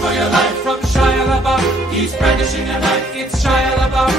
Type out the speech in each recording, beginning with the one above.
for your life. From Shia LaBeouf, He's brandishing a knife, it's Shia LaBeouf.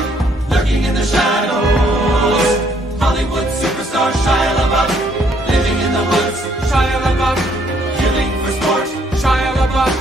lurking in the shadows. Hollywood superstar Shia LaBeouf, living in the woods, Shia LaBeouf, killing for sport, Shia LaBeouf.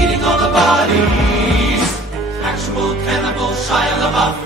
eating all the bodies. Actual cannibal Shia LaBeouf.